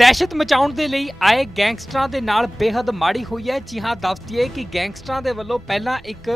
ਦਹਿਸ਼ਤ ਮਚਾਉਣ ਦੇ ਲਈ ਆਏ ਗੈਂਗਸਟਰਾਂ ਦੇ ਨਾਲ ਬੇਹੱਦ ਮਾੜੀ ਹੋਈ ਹੈ। ਜੀ ਹਾਂ ਦੱਸਦੀ ਕਿ ਗੈਂਗਸਟਰਾਂ ਦੇ ਵੱਲੋਂ ਪਹਿਲਾਂ ਇੱਕ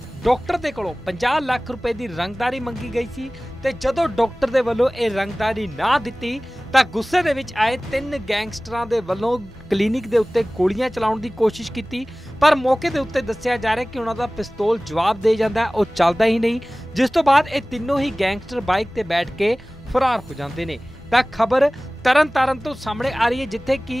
ਡਾਕਟਰ ਦੇ ਕੋਲੋਂ 50 ਲੱਖ ਰੁਪਏ ਦੀ ਰੰਗਦਾਰੀ ਮੰਗੀ ਗਈ ਸੀ ਤੇ ਜਦੋਂ ਡਾਕਟਰ ਦੇ ਵੱਲੋਂ ਇਹ ਰੰਗਦਾਰੀ ਨਾ ਦਿੱਤੀ ਤਾਂ ਗੁੱਸੇ ਦੇ ਵਿੱਚ ਆਏ ਤਿੰਨ ਗੈਂਗਸਟਰਾਂ ਦੇ ਵੱਲੋਂ ਕਲੀਨਿਕ ਦੇ ਉੱਤੇ ਗੋਲੀਆਂ ਚਲਾਉਣ ਦੀ ਕੋਸ਼ਿਸ਼ ਕੀਤੀ। ਪਰ ਮੌਕੇ ਦੇ ਉੱਤੇ ਦੱਸਿਆ ਜਾ ਰਿਹਾ ਕਿ ਉਹਨਾਂ ਦਾ ਪਿਸਤੌਲ ਜਵਾਬ ਦੇ ਜਾਂਦਾ ਉਹ ਚੱਲਦਾ ਹੀ ਨਹੀਂ। ਜਿਸ ਤੋਂ ਬਾਅਦ ਇਹ ਤਿੰਨੋਂ ਹੀ ਗੈਂਗਸਟਰ ਬਾਈਕ ਤੇ ਬੈਠ ਕੇ ਫਰਾਰ ਹੋ ਜਾਂਦੇ ਨੇ। ਤਾਂ ਖਬਰ ਤਰਨ ਤਾਰਨ ਤੋਂ ਸਾਹਮਣੇ ਆ ਰਹੀ ਹੈ, ਜਿੱਥੇ ਕਿ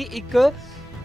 ਇੱਕ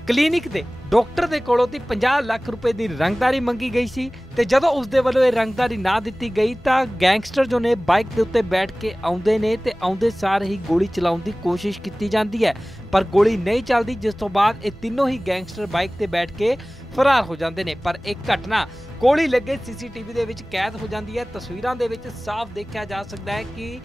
ਕਲੀਨਿਕ ਦੇ ਡਾਕਟਰ ਦੇ ਕੋਲੋਂ ਦੀ 50 ਲੱਖ ਰੁਪਏ ਦੀ ਰੰਗਦਾਰੀ ਮੰਗੀ ਗਈ ਸੀ ਤੇ ਜਦੋਂ ਉਸ ਦੇ ਵੱਲੋਂ ਇਹ ਰੰਗਦਾਰੀ ਨਾ ਦਿੱਤੀ ਗਈ ਤਾਂ ਗੈਂਗਸਟਰ ਜੋ ਨੇ ਬਾਈਕ ਦੇ ਉੱਤੇ ਬੈਠ ਕੇ ਆਉਂਦੇ ਨੇ ਤੇ ਆਉਂਦੇ ਸਾਰ ਹੀ ਗੋਲੀ ਚਲਾਉਣ ਦੀ ਕੋਸ਼ਿਸ਼ ਕੀਤੀ ਜਾਂਦੀ ਹੈ, ਪਰ ਗੋਲੀ ਨਹੀਂ ਚੱਲਦੀ, ਜਿਸ ਤੋਂ ਬਾਅਦ ਇਹ ਤਿੰਨੋਂ ਹੀ ਗੈਂਗਸਟਰ ਬਾਈਕ ਤੇ ਬੈਠ ਕੇ ਫਰਾਰ ਹੋ ਜਾਂਦੇ ਨੇ। ਪਰ ਇੱਕ ਘਟਨਾ ਗੋਲੀ ਲੱਗੇ ਸੀਸੀਟੀਵੀ ਦੇ ਵਿੱਚ ਕੈਦ ਹੋ ਜਾਂਦੀ ਹੈ। ਤਸਵੀਰਾਂ ਦੇ ਵਿੱਚ ਸਾਫ਼ ਦੇਖਿਆ ਜਾ ਸਕਦਾ ਹੈ ਕਿ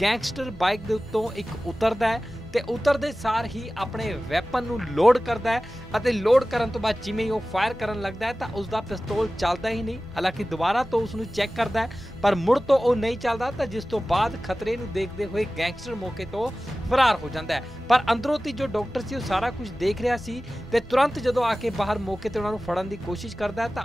ਗੈਂਗਸਟਰ ਬਾਈਕ ਦੇ ਉੱਤੋਂ ਇੱਕ ਉਤਰਦਾ ਹੈ। ਤੇ ਉਤਰਦੇ ਸਾਰ ਹੀ ਆਪਣੇ ਵੈਪਨ ਨੂੰ ਲੋਡ ਕਰਦਾ ਹੈ ਅਤੇ ਲੋਡ ਕਰਨ ਤੋਂ ਬਾਅਦ ਜਿਵੇਂ ਹੀ ਉਹ ਫਾਇਰ ਕਰਨ ਲੱਗਦਾ ਹੈ ਤਾਂ ਉਸ ਦਾ ਪਿਸਤੌਲ ਚੱਲਦਾ ਹੀ ਨਹੀਂ। ਹਾਲਾਂਕਿ ਦੁਬਾਰਾ ਤੋਂ ਉਸ ਨੂੰ ਚੈੱਕ ਕਰਦਾ ਹੈ, ਪਰ ਮੁੜ ਤੋਂ ਉਹ ਨਹੀਂ ਚੱਲਦਾ ਤਾਂ ਜਿਸ ਤੋਂ ਬਾਅਦ ਖਤਰੇ ਨੂੰ ਦੇਖਦੇ ਹੋਏ ਗੈਂਗਸਟਰ ਮੌਕੇ ਤੋਂ ਫਰਾਰ ਹੋ ਜਾਂਦਾ ਹੈ। ਪਰ ਅੰਦਰੋਂ ਤੀ ਜੋ ਡਾਕਟਰ ਸੀ, ਉਹ ਸਾਰਾ ਕੁਝ ਦੇਖ ਰਿਹਾ ਸੀ ਤੇ ਤੁਰੰਤ ਜਦੋਂ ਆ ਕੇ ਬਾਹਰ ਮੌਕੇ ਤੇ ਉਹਨਾਂ ਨੂੰ ਫੜਨ ਦੀ ਕੋਸ਼ਿਸ਼ ਕਰਦਾ ਹੈ ਤਾਂ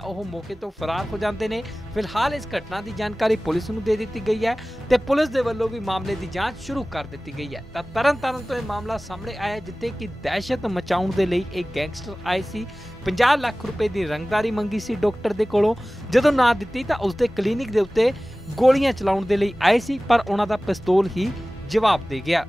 ਉਹ ਮੌਕੇ ਤੋਂ ਫਰਾਰ ਹੋ ਜਾਂਦੇ ਨੇ। ਫਿਲਹਾਲ ਇਸ ਘਟਨਾ ਦੀ ਜਾਣਕਾਰੀ ਪੁਲਿਸ ਨੂੰ ਦੇ ਦਿੱਤੀ ਗਈ ਹੈ ਤੇ ਪੁਲਿਸ ਦੇ ਵੱਲੋਂ ਵੀ ਮਾਮਲੇ ਦੀ ਜਾਂਚ ਸ਼ੁਰੂ ਕਰ ਦਿੱਤੀ ਗਈ ਹੈ। ਤਾਂ ਤਰਨ ਤਾਰਨ ਤੋਂ ਇਹ ਮਾਮਲਾ ਸਾਹਮਣੇ ਆਇਆ ਜਿੱਥੇ ਕਿ ਦਹਿਸ਼ਤ ਮਚਾਉਣ ਦੇ ਲਈ ਇੱਕ ਗੈਂਗਸਟਰ ਆਏ ਸੀ। 50 ਲੱਖ ਰੁਪਏ ਦੀ ਰੰਗਦਾਰੀ ਮੰਗੀ ਸੀ ਡਾਕਟਰ ਦੇ ਕੋਲੋਂ। ਜਦੋਂ ਨਾ ਦਿੱਤੀ ਤਾਂ ਉਸ ਦੇ ਕਲੀਨਿਕ ਦੇ ਉੱਤੇ ਗੋਲੀਆਂ ਚਲਾਉਣ ਦੇ ਲਈ ਆਏ ਸੀ, ਪਰ ਉਹਨਾਂ ਦਾ ਪਿਸਤੌਲ ਹੀ ਜਵਾਬ ਦੇ ਗਿਆ।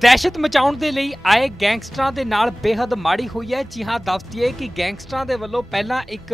ਦਹਿਸ਼ਤ ਮਚਾਉਣ ਦੇ ਲਈ ਆਏ ਗੈਂਗਸਟਰਾਂ ਦੇ ਨਾਲ ਬੇਹੱਦ ਮਾੜੀ ਹੋਈ ਹੈ। ਜੀ ਹਾਂ ਦੱਸਦੀਏ ਕਿ ਗੈਂਗਸਟਰਾਂ ਦੇ ਵੱਲੋਂ ਪਹਿਲਾਂ ਇੱਕ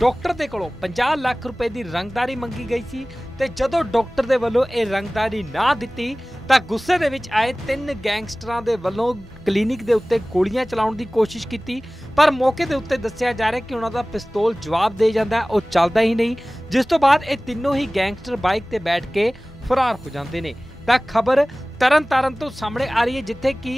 ਡਾਕਟਰ ਦੇ ਕੋਲੋਂ 50 ਲੱਖ ਰੁਪਏ ਦੀ ਰੰਗਦਾਰੀ ਮੰਗੀ ਗਈ ਸੀ ਤੇ ਜਦੋਂ ਡਾਕਟਰ ਦੇ ਵੱਲੋਂ ਇਹ ਰੰਗਦਾਰੀ ਨਾ ਦਿੱਤੀ, ਤਾਂ ਗੁੱਸੇ ਦੇ ਵਿੱਚ ਆਏ ਤਿੰਨ ਗੈਂਗਸਟਰਾਂ ਦੇ ਵੱਲੋਂ ਕਲੀਨਿਕ ਦੇ ਉੱਤੇ ਗੋਲੀਆਂ ਚਲਾਉਣ ਦੀ ਕੋਸ਼ਿਸ਼ ਕੀਤੀ। ਪਰ ਮੌਕੇ ਦੇ ਉੱਤੇ ਦੱਸਿਆ ਜਾ ਰਿਹਾ ਕਿ ਉਹਨਾਂ ਦਾ ਪਿਸਤੌਲ ਜਵਾਬ ਦੇ ਜਾਂਦਾ, ਉਹ ਚੱਲਦਾ ਹੀ ਨਹੀਂ। ਜਿਸ ਤੋਂ ਬਾਅਦ ਇਹ ਤਿੰਨੋਂ ਹੀ ਗੈਂਗਸਟਰ ਬਾਈਕ ਤੇ ਬੈਠ ਕੇ ਫਰਾਰ ਹੋ ਜਾਂਦੇ ਨੇ। ਤਾਂ ਖਬਰ ਤਰਨ ਤਾਰਨ ਤੋਂ ਸਾਹਮਣੇ ਆ ਰਹੀ ਹੈ, ਜਿੱਥੇ ਕਿ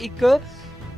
ਇੱਕ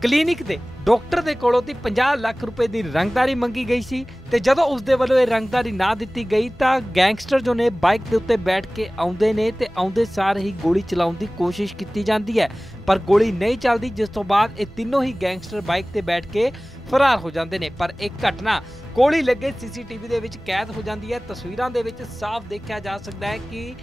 ਕਲੀਨਿਕ ਦੇ ਡਾਕਟਰ ਦੇ ਕੋਲੋਂ ਦੀ 50 ਲੱਖ ਰੁਪਏ ਦੀ ਰੰਗਦਾਰੀ ਮੰਗੀ ਗਈ ਸੀ ਤੇ ਜਦੋਂ ਉਸ ਦੇ ਵੱਲੋਂ ਇਹ ਰੰਗਦਾਰੀ ਨਾ ਦਿੱਤੀ ਗਈ ਤਾਂ ਗੈਂਗਸਟਰ ਜੋ ਨੇ ਬਾਈਕ ਦੇ ਉੱਤੇ ਬੈਠ ਕੇ ਆਉਂਦੇ ਨੇ ਤੇ ਆਉਂਦੇ ਸਾਰ ਹੀ ਗੋਲੀ ਚਲਾਉਣ ਦੀ ਕੋਸ਼ਿਸ਼ ਕੀਤੀ ਜਾਂਦੀ ਹੈ। ਪਰ ਗੋਲੀ ਨਹੀਂ ਚੱਲਦੀ, ਜਿਸ ਤੋਂ ਬਾਅਦ ਇਹ ਤਿੰਨੋਂ ਹੀ ਗੈਂਗਸਟਰ ਬਾਈਕ ਤੇ ਬੈਠ ਕੇ ਫਰਾਰ ਹੋ ਜਾਂਦੇ ਨੇ। ਪਰ ਇਹ ਘਟਨਾ ਗੋਲੀ ਲੱਗੇ ਸੀਸੀਟੀਵੀ ਦੇ ਵਿੱਚ ਕੈਦ ਹੋ ਜਾਂਦੀ ਹੈ। ਤਸਵੀਰਾਂ ਦੇ ਵਿੱਚ ਸਾਫ਼ ਦੇਖਿਆ ਜਾ ਸਕਦਾ ਹੈ ਕਿ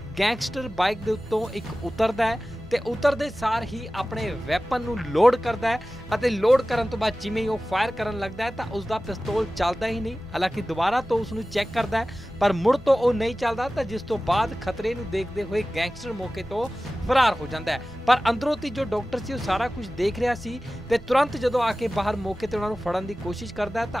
ਗੈਂਗਸਟਰ ਬਾਈਕ ਦੇ ਉੱਤੋਂ ਇੱਕ ਉਤਰਦਾ ਹੈ। ਤੇ ਉਤਰਦੇ ਸਾਰ ਹੀ ਆਪਣੇ ਵੈਪਨ ਨੂੰ ਲੋਡ ਕਰਦਾ ਹੈ ਅਤੇ ਲੋਡ ਕਰਨ ਤੋਂ ਬਾਅਦ ਜਿਵੇਂ ਹੀ ਉਹ ਫਾਇਰ ਕਰਨ ਲੱਗਦਾ ਹੈ ਤਾਂ ਉਸ ਦਾ ਪਿਸਤੌਲ ਚੱਲਦਾ ਹੀ ਨਹੀਂ। ਹਾਲਾਂਕਿ ਦੁਬਾਰਾ ਤੋਂ ਉਸ ਨੂੰ ਚੈੱਕ ਕਰਦਾ ਹੈ, ਪਰ ਮੁੜ ਤੋਂ ਉਹ ਨਹੀਂ ਚੱਲਦਾ ਤਾਂ ਜਿਸ ਤੋਂ ਬਾਅਦ ਖਤਰੇ ਨੂੰ ਦੇਖਦੇ ਹੋਏ ਗੈਂਗਸਟਰ ਮੌਕੇ ਤੋਂ ਫਰਾਰ ਹੋ ਜਾਂਦਾ ਹੈ। ਪਰ ਅੰਦਰੋਂ ਤੀ ਜੋ ਡਾਕਟਰ ਸੀ, ਉਹ ਸਾਰਾ ਕੁਝ ਦੇਖ ਰਿਹਾ ਸੀ ਤੇ ਤੁਰੰਤ ਜਦੋਂ ਆ ਕੇ ਬਾਹਰ ਮੌਕੇ ਤੇ ਉਹਨਾਂ ਨੂੰ ਫੜਨ ਦੀ ਕੋਸ਼ਿਸ਼ ਕਰਦਾ ਤਾਂ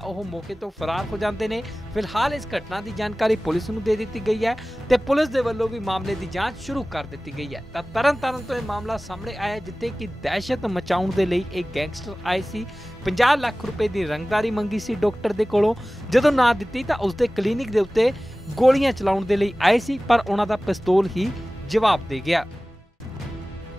ਉਹ ਮੌਕੇ ਤੋਂ ਫਰਾਰ ਹੋ ਜਾਂਦੇ ਨੇ। ਫਿਲਹਾਲ ਇਸ ਘਟਨਾ ਦੀ ਜਾਣਕਾਰੀ ਪੁਲਿਸ ਨੂੰ ਦੇ ਦਿੱਤੀ ਗਈ ਹੈ ਤੇ ਪੁਲਿਸ ਦੇ ਵੱਲੋਂ ਵੀ ਮਾਮਲੇ ਦੀ ਜਾਂਚ ਸ਼ੁਰੂ ਕਰ ਦਿੱਤੀ ਗਈ ਹੈ। ਤਾਂ ਤਰਨ ਤਾਰਨ ਤੋਂ ਇਹ ਮਾਮਲਾ ਸਾਹਮਣੇ ਆਇਆ ਜਿੱਥੇ ਕਿ ਦਹਿਸ਼ਤ ਮਚਾਉਣ ਦੇ ਲਈ ਇੱਕ ਗੈਂਗਸਟਰ ਆਏ ਸੀ। 50 ਲੱਖ ਰੁਪਏ ਦੀ ਰੰਗਦਾਰੀ ਮੰਗੀ ਸੀ ਡਾਕਟਰ ਦੇ ਕੋਲੋਂ। ਜਦੋਂ ਨਾ ਦਿੱਤੀ ਤਾਂ ਉਸ ਦੇ ਕਲੀਨਿਕ ਦੇ ਉੱਤੇ ਗੋਲੀਆਂ ਚਲਾਉਣ ਦੇ ਲਈ ਆਏ ਸੀ, ਪਰ ਉਹਨਾਂ ਦਾ ਪਿਸਤੌਲ ਹੀ ਜਵਾਬ ਦੇ ਗਿਆ।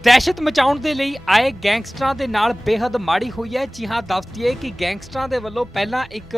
ਦਹਿਸ਼ਤ ਮਚਾਉਣ ਦੇ ਲਈ ਆਏ ਗੈਂਗਸਟਰਾਂ ਦੇ ਨਾਲ ਬੇਹੱਦ ਮਾੜੀ ਹੋਈ ਹੈ। ਜੀ ਹਾਂ, ਦੱਸਦੀ ਕਿ ਗੈਂਗਸਟਰਾਂ ਦੇ ਵੱਲੋਂ ਪਹਿਲਾਂ ਇੱਕ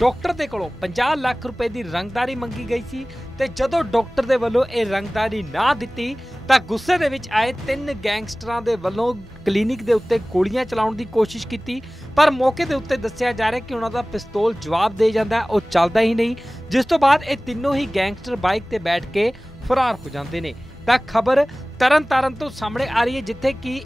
ਡਾਕਟਰ ਦੇ ਕੋਲੋਂ 50 ਲੱਖ ਰੁਪਏ ਦੀ ਰੰਗਦਾਰੀ ਮੰਗੀ ਗਈ ਸੀ ਤੇ ਜਦੋਂ ਡਾਕਟਰ ਦੇ ਵੱਲੋਂ ਇਹ ਰੰਗਦਾਰੀ ਨਾ ਦਿੱਤੀ ਤਾਂ ਗੁੱਸੇ ਦੇ ਵਿੱਚ ਆਏ ਤਿੰਨ ਗੈਂਗਸਟਰਾਂ ਦੇ ਵੱਲੋਂ ਕਲੀਨਿਕ ਦੇ ਉੱਤੇ ਗੋਲੀਆਂ ਚਲਾਉਣ ਦੀ ਕੋਸ਼ਿਸ਼ ਕੀਤੀ, ਪਰ ਮੌਕੇ ਦੇ ਉੱਤੇ ਦੱਸਿਆ ਜਾ ਰਿਹਾ ਕਿ ਉਹਨਾਂ ਦਾ ਪਿਸਤੌਲ ਜਵਾਬ ਦੇ ਜਾਂਦਾ, ਉਹ ਚੱਲਦਾ ਹੀ ਨਹੀਂ। ਜਿਸ ਤੋਂ ਬਾਅਦ ਇਹ ਤਿੰਨੋਂ ਹੀ ਗੈਂਗਸਟਰ ਬਾਈਕ ਤੇ ਬੈਠ ਕੇ ਫਰਾਰ ਹੋ ਜਾਂਦੇ ਨੇ। ਤਾਂ ਖਬਰ ਤਰਨ ਤਾਰਨ ਤੋਂ ਸਾਹਮਣੇ ਆ ਰਹੀ ਹੈ, ਜਿੱਥੇ ਕਿ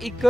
ਇੱਕ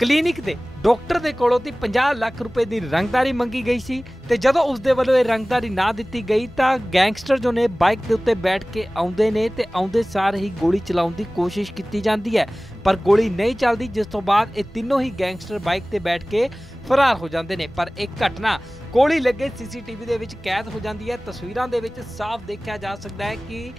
ਕਲੀਨਿਕ ਦੇ ਡਾਕਟਰ ਦੇ ਕੋਲੋਂ ਦੀ 50 ਲੱਖ ਰੁਪਏ ਦੀ ਰੰਗਦਾਰੀ ਮੰਗੀ ਗਈ ਸੀ ਤੇ ਜਦੋਂ ਉਸ ਦੇ ਵੱਲੋਂ ਇਹ ਰੰਗਦਾਰੀ ਨਾ ਦਿੱਤੀ ਗਈ ਤਾਂ ਗੈਂਗਸਟਰ ਜੋ ਨੇ ਬਾਈਕ ਦੇ ਉੱਤੇ ਬੈਠ ਕੇ ਆਉਂਦੇ ਨੇ ਤੇ ਆਉਂਦੇ ਸਾਰ ਹੀ ਗੋਲੀ ਚਲਾਉਣ ਦੀ ਕੋਸ਼ਿਸ਼ ਕੀਤੀ ਜਾਂਦੀ ਹੈ। ਪਰ ਗੋਲੀ ਨਹੀਂ ਚੱਲਦੀ, ਜਿਸ ਤੋਂ ਬਾਅਦ ਇਹ ਤਿੰਨੋਂ ਹੀ ਗੈਂਗਸਟਰ ਬਾਈਕ ਤੇ ਬੈਠ ਕੇ ਫਰਾਰ ਹੋ ਜਾਂਦੇ ਨੇ। ਪਰ ਇੱਕ ਘਟਨਾ ਗੋਲੀ ਲੱਗੇ ਸੀਸੀਟੀਵੀ ਦੇ ਵਿੱਚ ਕੈਦ ਹੋ ਜਾਂਦੀ ਹੈ। ਤਸਵੀਰਾਂ ਦੇ ਵਿੱਚ ਸਾਫ਼ ਦੇਖਿਆ ਜਾ ਸਕਦਾ ਹੈ ਕਿ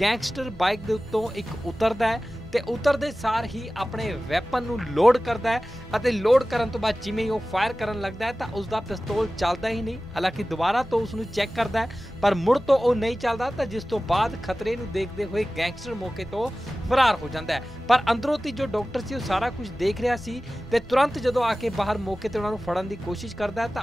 ਗੈਂਗਸਟਰ ਬਾਈਕ ਦੇ ਉੱਤੋਂ ਇੱਕ ਉਤਰਦਾ ਹੈ ਤੇ ਉਤਰਦੇ ਸਾਰ ਹੀ ਆਪਣੇ ਵੈਪਨ ਨੂੰ ਲੋਡ ਕਰਦਾ ਹੈ ਅਤੇ ਲੋਡ ਕਰਨ ਤੋਂ ਬਾਅਦ ਜਿਵੇਂ ਹੀ ਉਹ ਫਾਇਰ ਕਰਨ ਲੱਗਦਾ ਹੈ ਤਾਂ ਉਸ ਦਾ ਪਿਸਤੌਲ ਚੱਲਦਾ ਹੀ ਨਹੀਂ। ਹਾਲਾਂਕਿ ਦੁਬਾਰਾ ਤੋਂ ਉਸ ਨੂੰ ਚੈੱਕ ਕਰਦਾ ਹੈ, ਪਰ ਮੁੜ ਤੋਂ ਉਹ ਨਹੀਂ ਚੱਲਦਾ ਤਾਂ ਜਿਸ ਤੋਂ ਬਾਅਦ ਖਤਰੇ ਨੂੰ ਦੇਖਦੇ ਹੋਏ ਗੈਂਗਸਟਰ ਮੌਕੇ ਤੋਂ ਫਰਾਰ ਹੋ ਜਾਂਦਾ ਹੈ। ਪਰ ਅੰਦਰੋਂ ਤੀ ਜੋ ਡਾਕਟਰ ਸੀ, ਉਹ ਸਾਰਾ ਕੁਝ ਦੇਖ ਰਿਹਾ ਸੀ ਤੇ ਤੁਰੰਤ ਜਦੋਂ ਆ ਕੇ ਬਾਹਰ ਮੌਕੇ ਤੇ ਉਹਨਾਂ ਨੂੰ ਫੜਨ ਦੀ ਕੋਸ਼ਿਸ਼ ਕਰਦਾ ਹੈ ਤਾਂ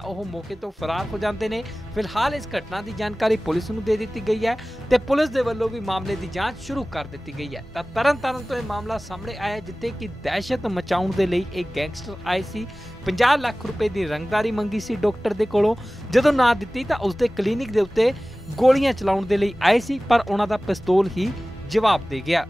ਉਹ ਮੌਕੇ ਤੋਂ ਫਰਾਰ ਹੋ ਜਾਂਦੇ ਨੇ। ਫਿਲਹਾਲ ਇਸ ਘਟਨਾ ਦੀ ਜਾਣਕਾਰੀ ਪੁਲਿਸ ਨੂੰ ਦੇ ਦਿੱਤੀ ਗਈ ਹੈ ਤੇ ਪੁਲਿਸ ਦੇ ਵੱਲੋਂ ਵੀ ਮਾਮਲੇ ਦੀ ਜਾਂਚ ਸ਼ੁਰੂ ਕਰ ਦਿੱਤੀ ਗਈ ਹੈ। ਤਾਂ ਤਰਨ ਤਾਰਨ ਤੋਂ ਤੋਂ ਇਹ ਮਾਮਲਾ ਸਾਹਮਣੇ ਆਇਆ, ਜਿੱਥੇ ਕਿ ਦਹਿਸ਼ਤ ਮਚਾਉਣ ਦੇ ਲਈ ਇੱਕ ਗੈਂਗਸਟਰ ਆਏ ਸੀ। 50 ਲੱਖ ਰੁਪਏ ਦੀ ਰੰਗਦਾਰੀ ਮੰਗੀ ਸੀ ਡਾਕਟਰ ਦੇ ਕੋਲੋਂ। ਜਦੋਂ ਨਾ ਦਿੱਤੀ ਤਾਂ ਉਸਦੇ ਕਲੀਨਿਕ ਦੇ ਉੱਤੇ ਗੋਲੀਆਂ ਚਲਾਉਣ ਦੇ ਲਈ ਆਏ ਸੀ, ਪਰ ਉਹਨਾਂ ਦਾ ਪਿਸਤੌਲ ਹੀ ਜਵਾਬ ਦੇ ਗਿਆ।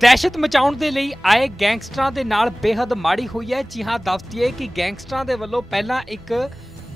ਦਹਿਸ਼ਤ ਮਚਾਉਣ ਦੇ ਲਈ ਆਏ ਗੈਂਗਸਟਰਾਂ ਦੇ ਨਾਲ ਬੇਹੱਦ ਮਾੜੀ ਹੋਈ ਹੈ। ਜੀ ਹਾਂ ਦੱਸਦੀਏ ਕਿ ਗੈਂਗਸਟਰਾਂ ਦੇ ਵੱਲੋਂ ਪਹਿਲਾਂ ਇੱਕ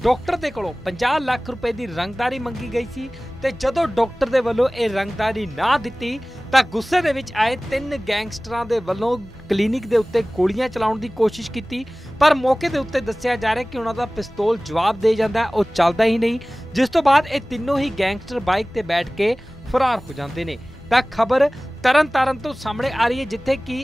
ਡਾਕਟਰ ਦੇ ਕੋਲੋਂ 50 ਲੱਖ ਰੁਪਏ ਦੀ ਰੰਗਦਾਰੀ ਮੰਗੀ ਗਈ ਸੀ ਤੇ ਜਦੋਂ ਡਾਕਟਰ ਦੇ ਵੱਲੋਂ ਇਹ ਰੰਗਦਾਰੀ ਨਾ ਦਿੱਤੀ, ਤਾਂ ਗੁੱਸੇ ਦੇ ਵਿੱਚ ਆਏ ਤਿੰਨ ਗੈਂਗਸਟਰਾਂ ਦੇ ਵੱਲੋਂ ਕਲੀਨਿਕ ਦੇ ਉੱਤੇ ਗੋਲੀਆਂ ਚਲਾਉਣ ਦੀ ਕੋਸ਼ਿਸ਼ ਕੀਤੀ। ਪਰ ਮੌਕੇ ਦੇ ਉੱਤੇ ਦੱਸਿਆ ਜਾ ਰਿਹਾ ਕਿ ਉਹਨਾਂ ਦਾ ਪਿਸਤੌਲ ਜਵਾਬ ਦੇ ਜਾਂਦਾ, ਉਹ ਚੱਲਦਾ ਹੀ ਨਹੀਂ। ਜਿਸ ਤੋਂ ਬਾਅਦ ਇਹ ਤਿੰਨੋਂ ਹੀ ਗੈਂਗਸਟਰ ਬਾਈਕ ਤੇ ਬੈਠ ਕੇ ਫਰਾਰ ਹੋ ਜਾਂਦੇ ਨੇ। ਤਾਂ ਖਬਰ ਤਰਨਤਾਰਨ ਤੋਂ ਸਾਹਮਣੇ ਆ ਰਹੀ ਹੈ, ਜਿੱਥੇ ਕਿ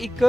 ਇੱਕ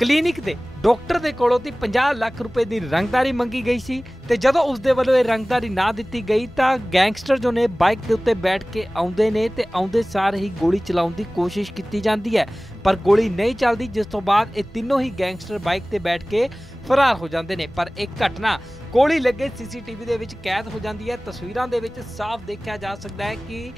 ਕਲੀਨਿਕ ਦੇ ਡਾਕਟਰ ਦੇ ਕੋਲੋਂ ਦੀ 50 ਲੱਖ ਰੁਪਏ ਦੀ ਰੰਗਦਾਰੀ ਮੰਗੀ ਗਈ ਸੀ ਤੇ ਜਦੋਂ ਉਸ ਦੇ ਵੱਲੋਂ ਇਹ ਰੰਗਦਾਰੀ ਨਾ ਦਿੱਤੀ ਗਈ ਤਾਂ ਗੈਂਗਸਟਰ ਜੋ ਨੇ ਬਾਈਕ ਦੇ ਉੱਤੇ ਬੈਠ ਕੇ ਆਉਂਦੇ ਨੇ ਤੇ ਆਉਂਦੇ ਸਾਰ ਹੀ ਗੋਲੀ ਚਲਾਉਣ ਦੀ ਕੋਸ਼ਿਸ਼ ਕੀਤੀ ਜਾਂਦੀ ਹੈ। ਪਰ ਗੋਲੀ ਨਹੀਂ ਚੱਲਦੀ, ਜਿਸ ਤੋਂ ਬਾਅਦ ਇਹ ਤਿੰਨੋਂ ਹੀ ਗੈਂਗਸਟਰ ਬਾਈਕ ਤੇ ਬੈਠ ਕੇ ਫਰਾਰ ਹੋ ਜਾਂਦੇ ਨੇ। ਪਰ ਇੱਕ ਘਟਨਾ ਗੋਲੀ ਲੱਗੇ ਸੀਸੀਟੀਵੀ ਦੇ ਵਿੱਚ ਕੈਦ ਹੋ ਜਾਂਦੀ ਹੈ। ਤਸਵੀਰਾਂ ਦੇ ਵਿੱਚ ਸਾਫ਼ ਦੇਖਿਆ ਜਾ ਸਕਦਾ ਹੈ ਕਿ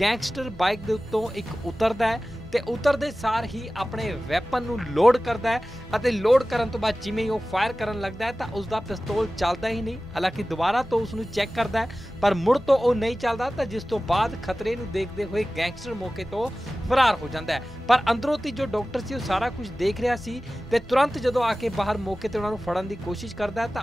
ਗੈਂਗਸਟਰ ਬਾਈਕ ਦੇ ਉੱਤੋਂ ਇੱਕ ਉਤਰਦਾ ਹੈ। ਤੇ ਉਤਰਦੇ ਸਾਰ ਹੀ ਆਪਣੇ ਵੈਪਨ ਨੂੰ ਲੋਡ ਕਰਦਾ ਹੈ ਅਤੇ ਲੋਡ ਕਰਨ ਤੋਂ ਬਾਅਦ ਜਿਵੇਂ ਹੀ ਉਹ ਫਾਇਰ ਕਰਨ ਲੱਗਦਾ ਹੈ ਤਾਂ ਉਸ ਦਾ ਪਿਸਤੌਲ ਚੱਲਦਾ ਹੀ ਨਹੀਂ। ਹਾਲਾਂਕਿ ਦੁਬਾਰਾ ਤੋਂ ਉਸ ਨੂੰ ਚੈੱਕ ਕਰਦਾ ਹੈ, ਪਰ ਮੁੜ ਤੋਂ ਉਹ ਨਹੀਂ ਚੱਲਦਾ ਤਾਂ ਜਿਸ ਤੋਂ ਬਾਅਦ ਖਤਰੇ ਨੂੰ ਦੇਖਦੇ ਹੋਏ ਗੈਂਗਸਟਰ ਮੌਕੇ ਤੋਂ ਫਰਾਰ ਹੋ ਜਾਂਦਾ ਹੈ। ਪਰ ਅੰਦਰੋਂ ਤੀ ਜੋ ਡਾਕਟਰ ਸੀ, ਉਹ ਸਾਰਾ ਕੁਝ ਦੇਖ ਰਿਹਾ ਸੀ ਤੇ ਤੁਰੰਤ ਜਦੋਂ ਆ ਕੇ ਬਾਹਰ ਮੌਕੇ ਤੇ ਉਹਨਾਂ ਨੂੰ ਫੜਨ ਦੀ ਕੋਸ਼ਿਸ਼ ਕਰਦਾ ਤਾਂ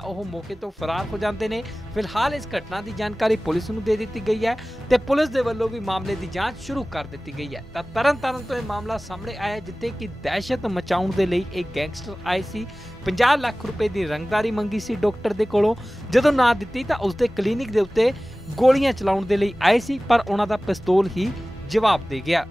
ਉਹ ਮੌਕੇ ਤੋਂ ਫਰਾਰ ਹੋ ਜਾਂਦੇ ਨੇ। ਫਿਲਹਾਲ ਇਸ ਘਟਨਾ ਦੀ ਜਾਣਕਾਰੀ ਪੁਲਿਸ ਨੂੰ ਦੇ ਦਿੱਤੀ ਗਈ ਹੈ ਤੇ ਪੁਲਿਸ ਦੇ ਵੱਲੋਂ ਵੀ ਮਾਮਲੇ ਦੀ ਜਾਂਚ ਸ਼ੁਰੂ ਕਰ ਦਿੱਤੀ ਗਈ ਹੈ। ਤਾਂ ਤਰਨ ਤਾਰਨ ਤੋਂ ਇਹ ਮਾਮਲਾ ਸਾਹਮਣੇ ਆਇਆ ਜਿੱਥੇ ਕਿ ਦਹਿਸ਼ਤ ਮਚਾਉਣ ਦੇ ਲਈ ਇੱਕ ਗੈਂਗਸਟਰ ਆਏ ਸੀ। 50 ਲੱਖ ਰੁਪਏ ਦੀ ਰੰਗਦਾਰੀ ਮੰਗੀ ਸੀ ਡਾਕਟਰ ਦੇ ਕੋਲੋਂ। ਜਦੋਂ ਨਾ ਦਿੱਤੀ ਤਾਂ ਉਸਦੇ ਕਲੀਨਿਕ ਦੇ ਉੱਤੇ ਗੋਲੀਆਂ ਚਲਾਉਣ ਦੇ ਲਈ ਆਏ ਸੀ, ਪਰ ਉਹਨਾਂ ਦਾ ਪਿਸਤੌਲ ਹੀ ਜਵਾਬ ਦੇ ਗਿਆ।